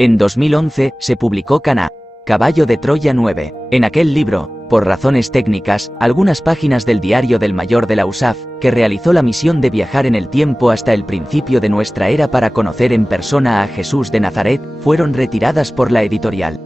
En 2011 se publicó Cana, Caballo de Troya 9. En aquel libro, por razones técnicas, algunas páginas del diario del mayor de la USAF, que realizó la misión de viajar en el tiempo hasta el principio de nuestra era para conocer en persona a Jesús de Nazaret, fueron retiradas por la editorial.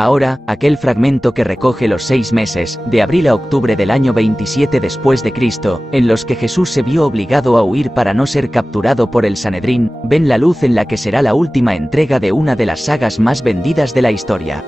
Ahora, aquel fragmento que recoge los seis meses, de abril a octubre del año 27 después de Cristo, en los que Jesús se vio obligado a huir para no ser capturado por el Sanedrín, ven la luz en la que será la última entrega de una de las sagas más vendidas de la historia.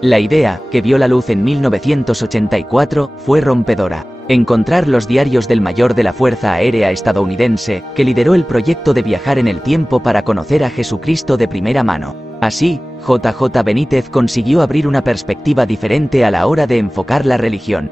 La idea, que vio la luz en 1984, fue rompedora. Encontrar los diarios del mayor de la Fuerza Aérea estadounidense, que lideró el proyecto de viajar en el tiempo para conocer a Jesucristo de primera mano. Así, JJ Benítez consiguió abrir una perspectiva diferente a la hora de enfocar la religión.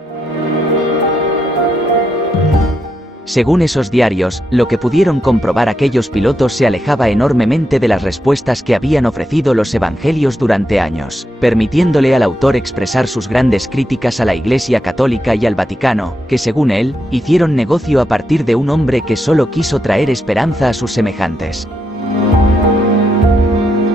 Según esos diarios, lo que pudieron comprobar aquellos pilotos se alejaba enormemente de las respuestas que habían ofrecido los evangelios durante años, permitiéndole al autor expresar sus grandes críticas a la Iglesia Católica y al Vaticano, que según él, hicieron negocio a partir de un hombre que solo quiso traer esperanza a sus semejantes.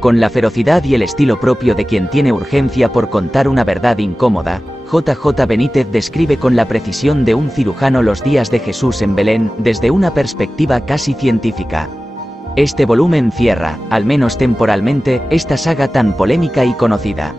Con la ferocidad y el estilo propio de quien tiene urgencia por contar una verdad incómoda, JJ Benítez describe con la precisión de un cirujano los días de Jesús en Belén desde una perspectiva casi científica. Este volumen cierra, al menos temporalmente, esta saga tan polémica y conocida.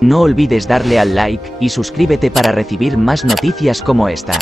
No olvides darle al like y suscríbete para recibir más noticias como esta.